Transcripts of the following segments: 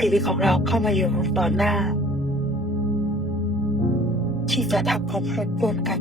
ชีวิตของเราเข้ามาอยู่ต่อหน้า ที่จะทำความเข้าใจร่วมกัน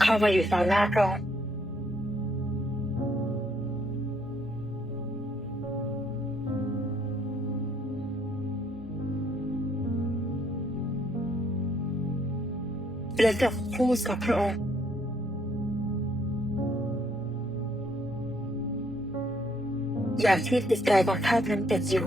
เข้ามาอยู่ต่อหน้าเรา และจะพูดกับพระองค์อย่างที่จิตใจของท่านนั้นเป็นอยู่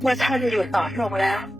เมื่อท่านอยู่ต่อพระองค์แล้ว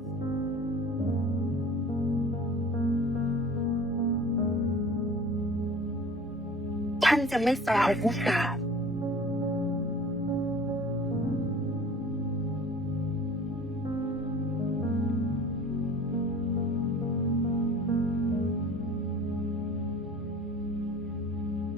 จะไม่สลายผู้สาบ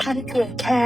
ท่านเพียงแค่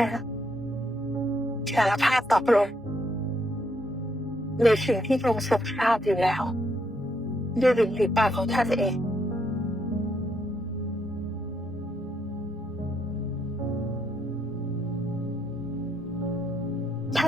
สารภาพต่อพระองค์ในสิ่งที่พระองค์ทรงทราบอยู่แล้ว ด้วยริมฝีปากของท่านเอง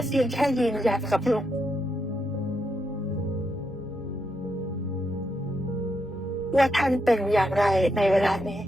เพียงแค่ยืนยันกับพระองว่าท่านเป็นอย่างไรในเวลานี้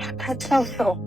ถ้าท่านเศร้าโศก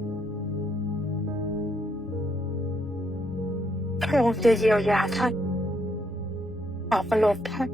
พระองค์จะเยียวยาท่านปลอบประโลมท่าน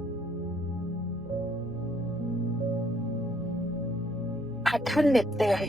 หากท่านเหน็ดเหนื่อย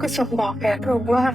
ก็ทรงบอกแก่พระองค์ว่า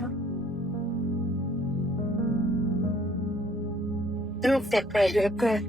ลูกเหน็ดเหนื่อยเหลือเกิน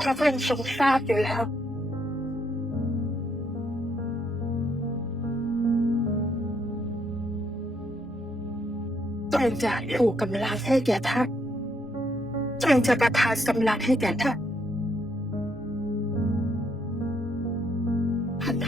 พราะพระองค์ทรงทราบอยู่แล้วพระองจะถูกกำลังให้แก่ท่านพระองจะประทานกำลังให้แก่ท่าน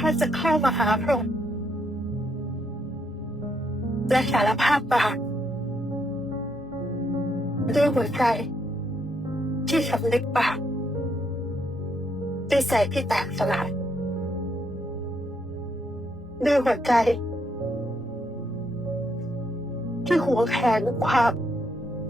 หากท่านจะเข้ามาหาพระองค์และสารภาพบาปด้วยหัวใจ ที่สำนึกบาปด้วยใจที่แตกสลายด้วยหัวใจ ที่หัวแขนความ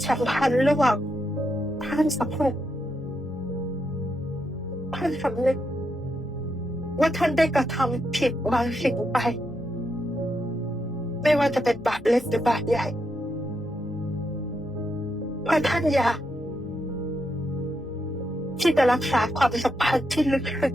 สัมพันธ์ระหว่างท่านสองคนท่านสำนึก ว่าท่านได้กระทำผิดบางสิ่งไป ไม่ว่าจะเป็นบาปเล็กหรือบาปใหญ่ว่าท่านอยากที่จะรักษาความสัมพันธ์ที่ลึกซึ้ง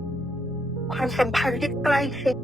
ความสัมพันธ์ที่ใกล้ชิด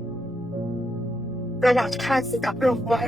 ระหว่างท่านกับลกไว้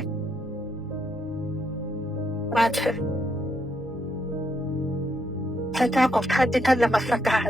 มาเถิดพระเจ้าของท่านที่ท่านนมัสการ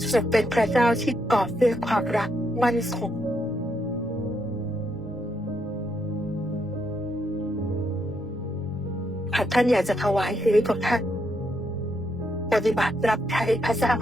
ทรงเป็นพระเจ้าที่กอบด้วยความรักมั่นคงหากท่านอยากจะถวายชีวิตของท่านปฏิบัติรับใช้พระเจ้า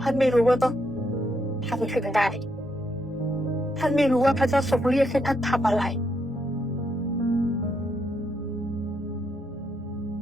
ท่านไม่รู้ว่าต้องทำถึงใดท่านไม่รู้ว่าพระเจ้าทรงเรียกให้ท่านทำอะไร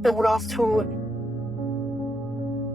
จงรอทูล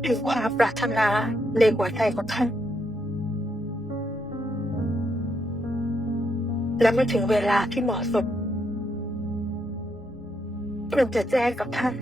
ถึงความปรารถนาในหัวใจของท่าน และเมื่อถึงเวลาที่เหมาะสมพระองค์จะแจ้งกับท่าน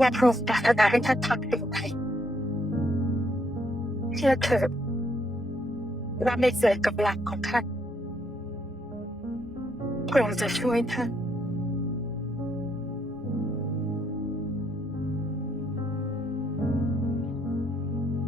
ว่าพระองค์ปรารถนาให้ท่านทำสิ่งใดเชื่อเถิดว่าไม่เกินกับหลักของท่านพระองค์จะช่วยท่าน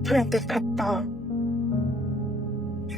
เพื่อเป็นคำตอบ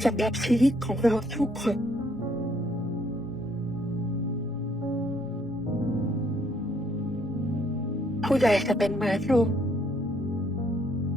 สำหรับชีวิตของเราทุกคนผู้ใดจะเป็นมือนลูก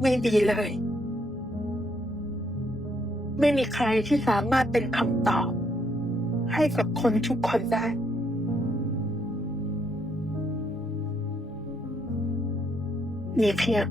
ไม่มีเลย ไม่มีใครที่สามารถเป็นคำตอบ ให้กับคนทุกคนได้ มีเพียง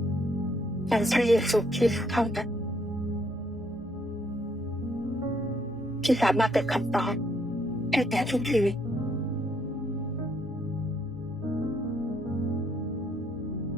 องค์พระเยซูคริสต์เท่านั้นที่สามารถเป็นคำตอบให้แก่ทุกชีวิต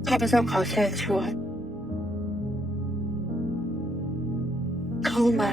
ข้าพเจ้าขอเชิญชวนเข้ามา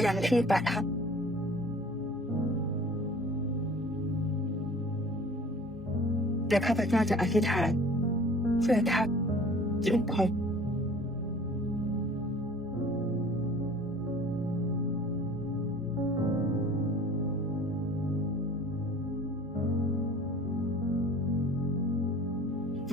อย่างที่ประทับและข้าพเจ้าจะอธิษฐานเพื่อท่านทุกคน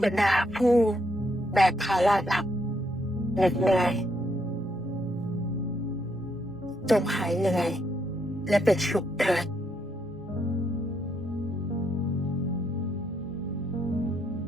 บรรดาผู้แบกภาระหนักเหน็ดเหนื่อยจงหายเหนื่อยและเป็นสุขเถิด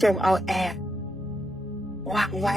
จงเอาแอบวางไว้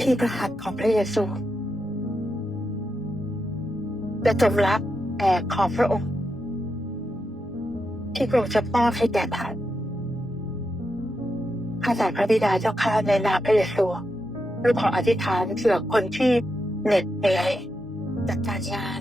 ที่พระหัตถ์ของพระเยซูและจงรับแอบของพระองค์ ที่พระองค์จะมอบให้แก่ท่าน ข้าแต่พระบิดาเจ้าข้าในนามพระเยซูลูกขออธิษฐานเผื่อคนที่เหน็ดเหนื่อยจากการงาน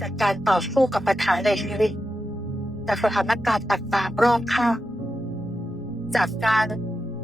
จากการต่อสู้กับปัญหาในชีวิต จากสถานการณ์ต่างๆรอบข้างจากการ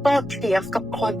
โต้เถียงกับคน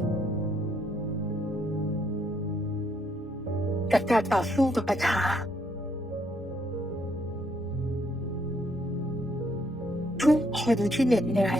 จากการต่อสู้กับปัญหาทุกคนที่เหน็ดเหนื่อย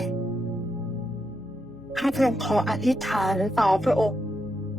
ข้าพระองค์ขออธิษฐานต่อพระองค์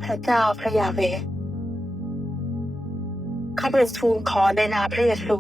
พระเจ้าพระยาเวข้าพระองค์ทูลขอในนามพระเยซู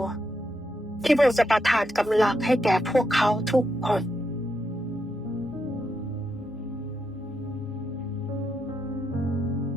ที่พระองค์จะประทานกำลังให้แก่พวกเขาทุกคน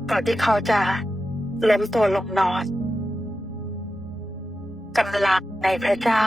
ก่อนที่เขาจะล้มตัวลงนอนกำลังในพระเจ้า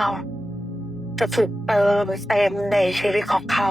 จะถูกเติมเต็มในชีวิตของเขา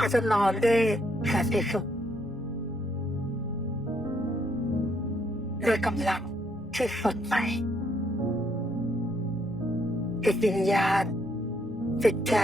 เขาจะนอนด้วยสันติสุขด้วยกำลังที่สดใหม่จิตวิญญาณจิตใจ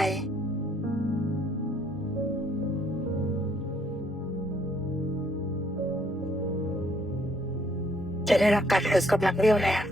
จะได้รับการเสริมกำลังเรียวแรง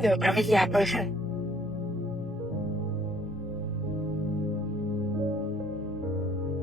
โดยพระวิญญาณบริสุทธิ์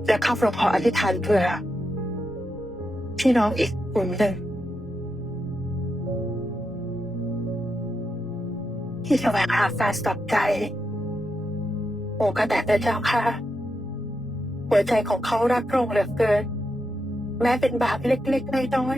และข้าพระองค์ขออธิษฐานเพื่อพี่น้องอีกกลุ่มหนึ่งที่แสวงหาการสอบใจ โอ้กระแดพระเจ้าค่ะหัวใจของเขารักพระองค์เหลือเกิน แม้เป็นบาปเล็กๆน้อย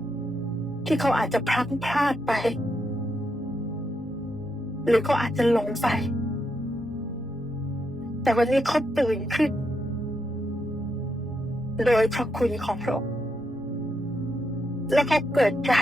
ๆที่เขาอาจจะพลั้งพลาดไป หรือเขาอาจจะหลงไปแต่วันนี้เขาตื่นขึ้น โดยพระคุณของพระองค์และเขาเกิดใจ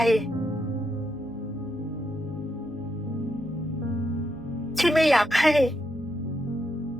ที่ไม่อยากให้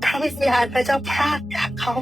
พระวิญญาณพระเจ้าพรากจากเขา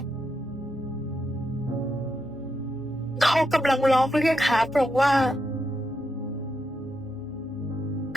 เขากำลังร้องเรียกหาพระองค์ว่า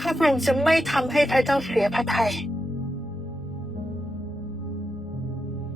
ข้าพระองค์จะไม่ทำให้พระเจ้าเสียพระทัย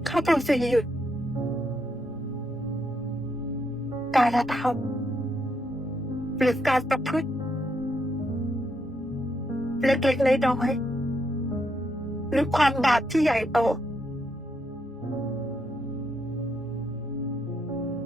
ข้าพระองค์จะหยุด การกระทำหรือการประพฤติเล็กๆเลยน้อยหรือความบาปที่ใหญ่โต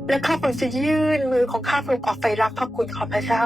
และข้าพระองจะยื่นมือของข้าพระองค์อไปรับพระคุณของพระเจ้า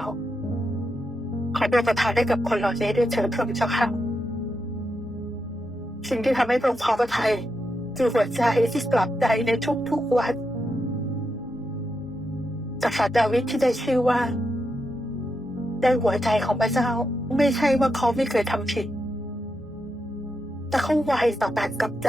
ขอโปรประทานให้กับคนเหล่านี้ด้วยเถิดพระเจ้าค่ะสิ่งที่ทำให้พระองค์พอพระทัยคือหัวใจที่กลับใจในทุกๆวัน กษัตริย์ดาวิดที่ได้ชื่อว่า ได้หัวใจของพระเจ้าไม่ใช่ว่าเขาไม่เคยทำผิด แต่เขาไวต่อการกลับใจ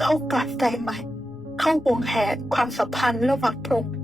เขากลับใจใหม่ เขาวงแหนความสัมพันธ์ระหว่างพระองค์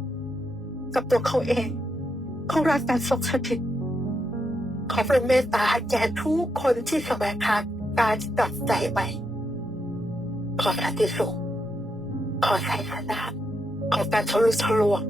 กับตัวเขาเอง เขารักการทรงสถิตขอพระเมตตาแก่ทุกคนที่แสวงหาการกลับใจใหม่ขอพระติสุขขอชัยชนะขอการทะลุทะลวง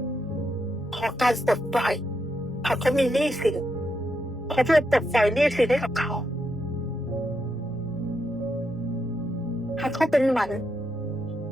ขอการปลดปล่อยขอเขามีหนี้สินขอเพื่อปลดปล่อยหนี้สินให้กับเขาหากเขาเป็นหมัน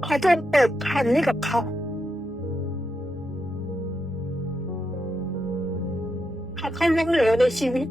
ขอเพื่อเปิดพันให้กับเขาหากเขาล้มเหลวในชีวิต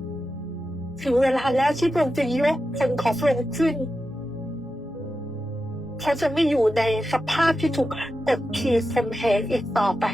ถึงเวลาแล้วที่พระองค์จะยกคนของพระองค์ขึ้นเขาจะไม่อยู่ในสภาพที่ถูกกดขี่ข่มเหงอีกต่อไป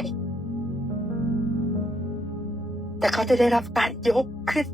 แต่เขาจะได้รับการยกขึ้น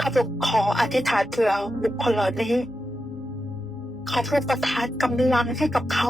ข้าพเจ้าขออธิษฐานเพื่อบุคคลเหล่านี้ขอพระประทานกำลังให้กับเขา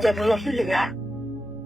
อย่างล้นเหลือ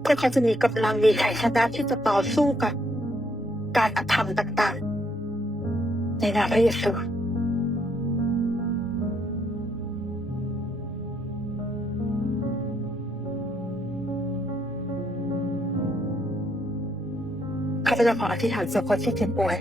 เพื่อเขาจะมีกำลังมีชัยชนะที่จะต่อสู้กับ การกระทำต่างๆ ในนามพระเยซู จ้าขออธิษฐานสำหรับคนที่เจ็บป่วย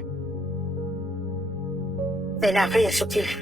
ในนามพระเยซูคริสต์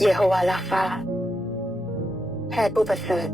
เยโฮวาลาฟาแพทย์ผู้ประเสริฐ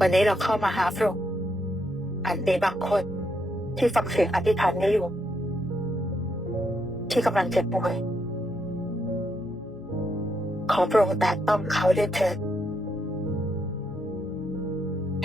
วันนี้เราเข้ามาหาพระองค์อาจมีบางคนที่ฟังเสียงอธิษฐานนี้อยู่ ที่กำลังเจ็บป่วย ขอพระองค์แตะต้องเขาด้วยเถิด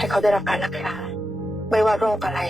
เขาได้รับการรักษา ไม่ว่าโรคอะไร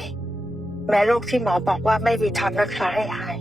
แม้โรคที่หมอบอกว่าไม่มีทางรักษาให้หาย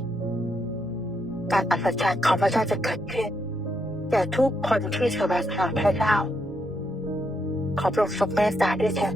การอัศจรรย์ของพระเจ้าจะเกิดขึ้นแก่ทุกคนที่แสวงหาพระเจ้า ขอพระองค์ทรงเมตตาด้วยเถิด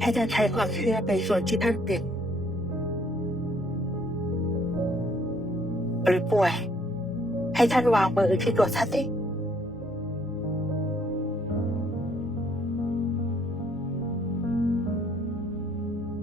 ให้ท่านใช้ความเชื่อในส่วนที่ท่านเป็น หรือป่วย ให้ท่านวางมือที่ตัวท่านเอง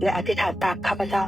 และอธิษฐานตามข้าพเจ้า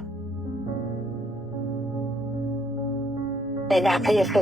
ในนามพระเยซู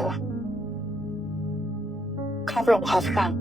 ข้าพระองค์ขอสั่ง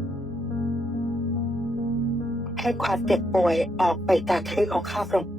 ให้ความเจ็บป่วยออกไปจากชีวิตของข้าพระองค์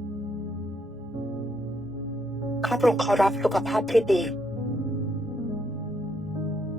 ข้าพระองค์ขอรับสุขภาพที่ดี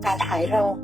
การหายโรค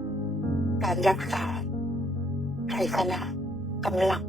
การรักษาชัยชนะกำลัง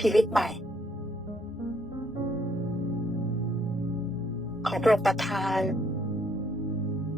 ชีวิตใหม่ ขอโปรดประทาน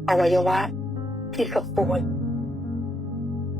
อวัยวะที่สมบูรณ์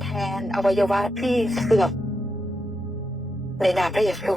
แทนอวัยวะที่เสื่อมในนามพระเยซู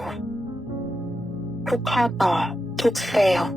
ทุกข้อต่อทุกเซลล์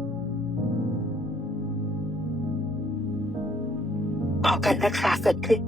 ขอการรักษาเกิดขึ้น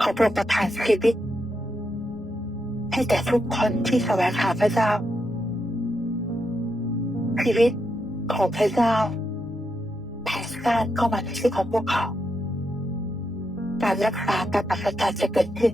ขอโปรดประทานชีวิต ให้แก่ทุกคนที่แสวงหาพระเจ้า ชีวิตของพระเจ้าแผ่ซ่านเข้ามาในชีวิตของพวกเขา การรักษาการอัศจรรย์จะเกิดขึ้น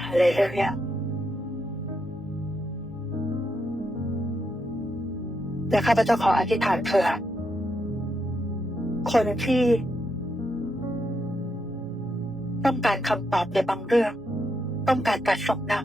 ฮาเลลูยา และข้าพเจ้าขออธิษฐานเผื่อ คนที่ ต้องการคำตอบในบางเรื่อง ต้องการการส่งนำ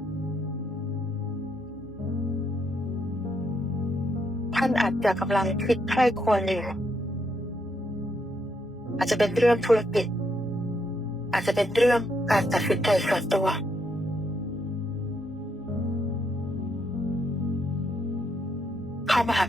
ท่านอาจจะกำลังคิดใคร่ควรอยู่อาจจะเป็นเรื่องธุรกิจ อาจจะเป็นเรื่องการตัดสินใจส่วนตัว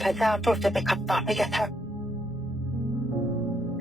พระเจ้าโปรดจะเป็นคำตอบให้แก่ท่าน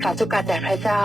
สาธุการแด่พระเจ้า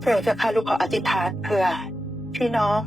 โปรดจะข้าลูกขออธิษฐานเพื่อพี่น้อง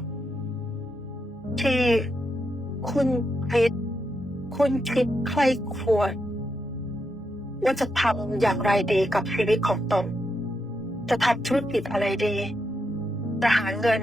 ที่คุณคิด คุณคิดใครควร ว่าจะทำอย่างไรดีกับชีวิตของตน จะทำธุรกิจอะไรดี จะหาเงิน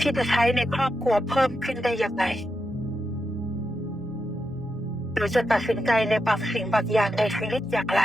ที่จะใช้ในครอบครัวเพิ่มขึ้นได้ยังไง หรือจะตัดสินใจในบางสิ่งบางอย่างในชีวิตอย่างไร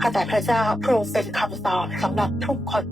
ข้าแต่พระเจ้าพระองค์เป็นคำตอบสำหรับทุกคน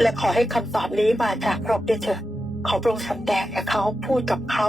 และขอให้คำตอบนี้มาจากพระองค์ด้วยเถิดขอพระองค์สำแดงแก่เขาพูดกับเขา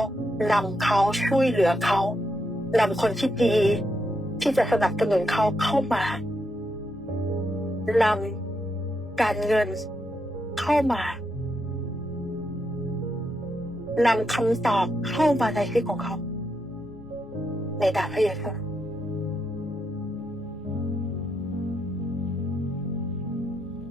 นำเขาช่วยเหลือเขานำคนที่ดี ที่จะสนับสนุนเขาเข้ามานำการเงินเข้ามา นำคำตอบเข้ามาในชีวิตของเขา ในดาพระเยซู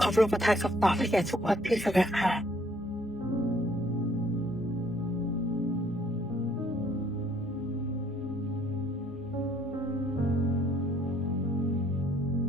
ขอพระองค์ประทานคำตอบให้แก่ทุกคนที่แสวงหา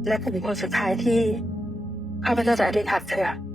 และผมคนสุดท้ายที่ข้าพเจ้าจะอธิษฐานเธอ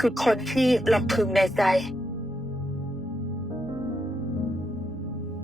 คือคนที่ลำพึงในใจ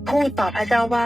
พูดต่อพระเจ้าว่า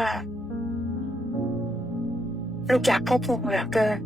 ลูกอยากพบพระองค์เหลือเกิน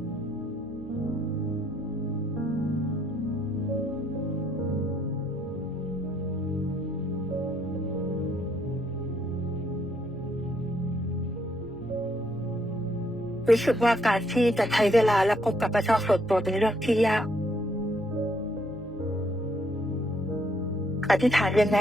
รู้สึกว่าการที่จะใช้เวลาและพบกับพระเจ้าส่วนตัวเป็นเรื่องที่ยาก อธิษฐานยังไง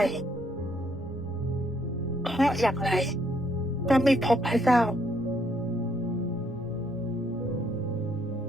เพราะอย่างไรก็ไม่พบพระเจ้า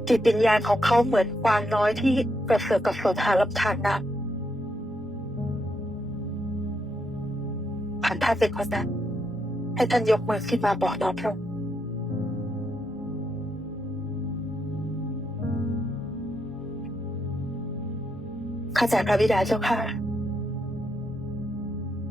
จิตวิญญาณของเขาเหมือนกวางน้อยที่กระเสือกกระสนหารับทานน้ำผ่านท่านเป็นคนนั้นให้ท่านยกมือขึ้นมาบอกต่อพระองค์ข้าแต่พระบิดาเจ้าค่ะ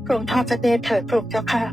พระองค์ทอดพระเนตรเถิดพระองค์เจ้าค่ะ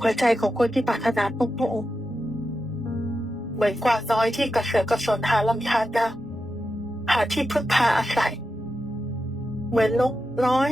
หัวใจของคนที่ปรารถนาพระองค์เหมือนกวางน้อยที่กระเสือกกระสนหาลำธารน้ำหาที่พึ่งพาอาศัย เหมือนนกน้อย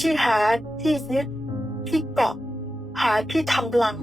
ที่หาที่ยึดที่เกาะ หาที่ทำรัง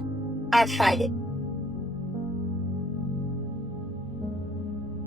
อาศัย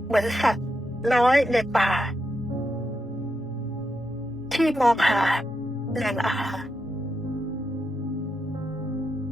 เหมือนสัตว์น้อยในป่า ที่มองหาแหล่งอาหาร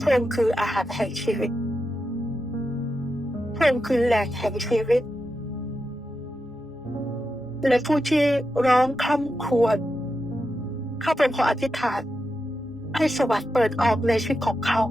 พระองคืออาหารแห่งชีวิตพระองคือแหล่งแห่งชีวิต และผู้ที่ร้องคำควรวญข้าพระองค์ขออธิษฐาน ให้สวรรค์เปิดออกในชีวิตของเขา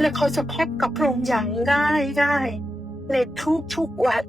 และเขาจะพบกับพระองค์อย่างง่ายง่ายๆในทุกทุกๆวัน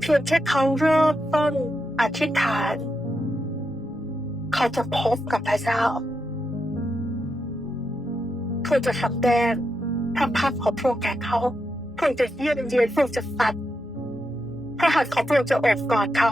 เพียงแค่เขาเริ่มต้นอธิษฐาน เขาจะพบกับพระเจ้าเพื่อจะสำแดงพระพักของพระองค์แก่เขาพระองค์จะเยี่ยมเยียนพระองค์จะสัตย์พระหัตถ์ของพระองค์จะโอบกอดเขา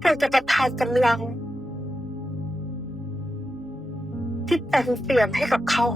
พระองค์จะประทานกำลัง ที่เต็มเปี่ยมให้กับเขา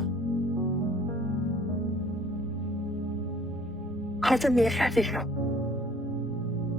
เขาจะมีแค่สิครับ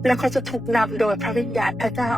แล้วเขาจะถูกนำโดยพระวิญญาณพระเจ้า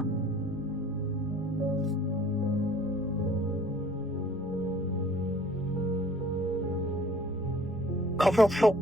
ขอพระองค์ทรง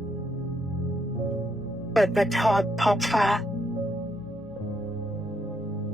เปิดบัญชรท้องฟ้า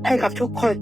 ให้กับทุกคน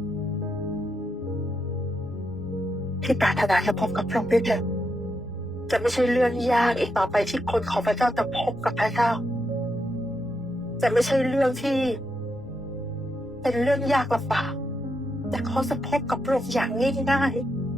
ที่ปรารถนาจะพบกับพระองค์ด้วยเถิดจะไม่ใช่เรื่องยากอีกต่อไปที่คนของพระเจ้าจะพบกับพระเจ้า จะไม่ใช่เรื่องที่ เป็นเรื่องยากลำบากแต่เขาจะพบกับพระองค์อย่างง่าย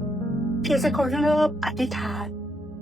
ๆเพียงแค่เขาเริ่มอธิษฐาน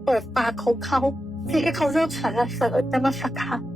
เปิดปากของเขา เพียงแค่เขาเริ่มสรรเสริญนมัสการ์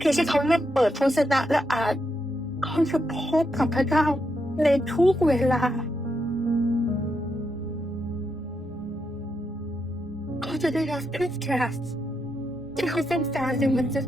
ที่ให้เขาเริ่มเปิดโฆษณาและอ่านเขาจะพบกับพระเจ้าในทุกเวลาเขาจะได้รับคริสแคสที่เขาต้องการในมันจะ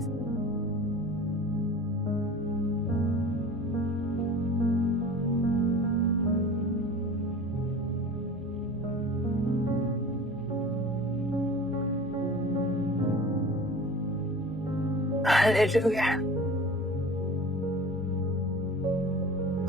ฮาเลลูยา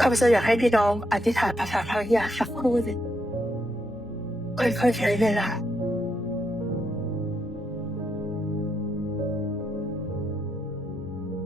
ข้าพเจ้าอยากให้พี่น้องอธิษฐานภาษาพระวิญญาสักครู่หนึ่งค่อยๆใช้เวลา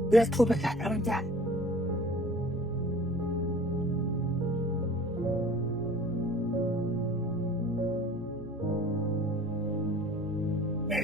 เลือกพูดภาษาพระวิญญาณ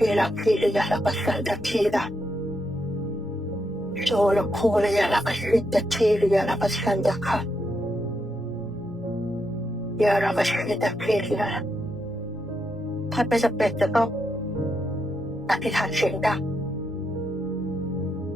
เวลาพี่เลยากรับประสานกับพี่นะโจรคูเลยอยากรับประสานกับพี่เลยอยา กรับประสานกับค่ะอย่าเราก็ใช้แต่เพลงนะท่านไม่จำเป็นจะต้องอธิษฐานเสียงดัง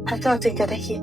พระเจ้าจึงจะได้ยิน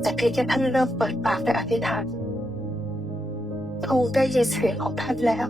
แต่เพียงแค่ท่านเริ่มเปิดปากและอธิษฐานพระองค์ได้ยินเสียงของท่านแล้ว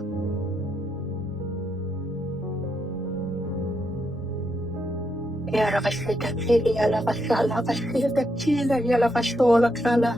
Ya Rabashita Kiri, Ya Rabashala, Bashita Kila, Ya Rabashola Kala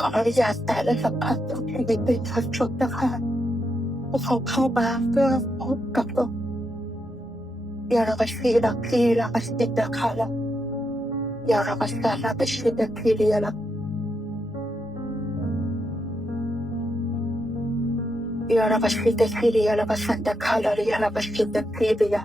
ขออนุญาตแต่และสัมผัสทุกชีวิตเป็นชัดชดนะคะพวกเขาเข้ามาเพื่อพบกับตัว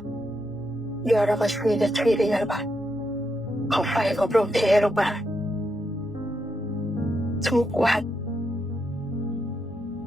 อ ยาราคาละอรับชารับชิดาคีเรียละอย่ารับชิดาคีเรียละบัสันดาคาละอย่ารับชิดาคีเรียอย่ารับชิดาคีเรียละขอไฟของพระองค์เทลงมาทุกวัน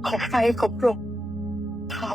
ขอไฟของพระองค์เผา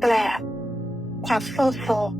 แกลบความเศร้าโศก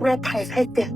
โรคภัยไข้เจ็บ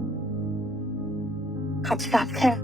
คำสาปแช่ง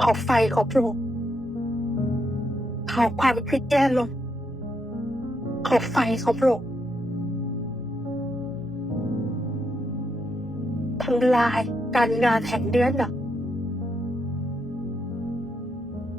ขอไฟของพระองค์เผาความคิดแย่ลงขอไฟของพระองค์ ทำลายการงานแห่งเดือนหนัก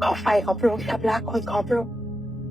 ขอไฟของพระองค์ชำระคนของพระองค์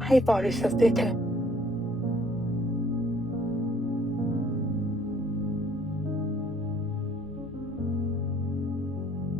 ให้บริสุทธิ์ด้วยเถิด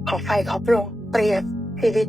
ขอไฟของพระองค์เปลี่ยนชีวิต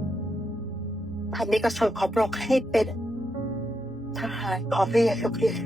พันนิกชนของพระองค์ให้เป็นทหารของพระเยซูคริสต์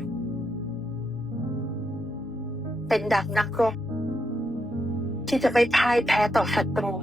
เป็นดังนักรบ ที่จะไม่พ่ายแพ้ต่อศัตรู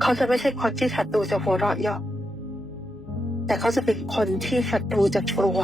เขาจะไม่ใช่คนที่ศัตรูจะหัวเราะเยาะแต่เขาจะเป็นคนที่ศัตรูจะกลัว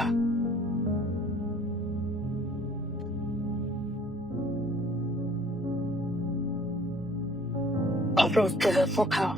ขอโปรดเจอพวกเขา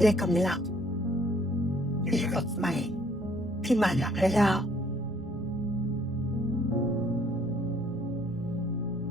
ด้วยกำลัง ที่สดใหม่ ที่มาจากพระเจ้า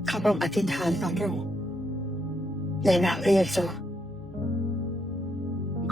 ข้าพระองค์อธิษฐานต่อพระองค์ในนามพระเยซู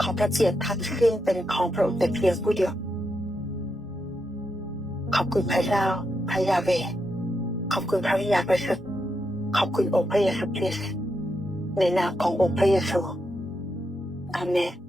ขอพระเจียรทั้งสิ้นเป็นของพระองค์แต่เพียงผู้เดียว ขอบคุณพระเจ้าพระยาเว ขอบคุณพระวิญญาณบริสุทธิ์ขอบคุณองค์พระเยซูคริสต์ในนามขององค์พระเยซูอาเมน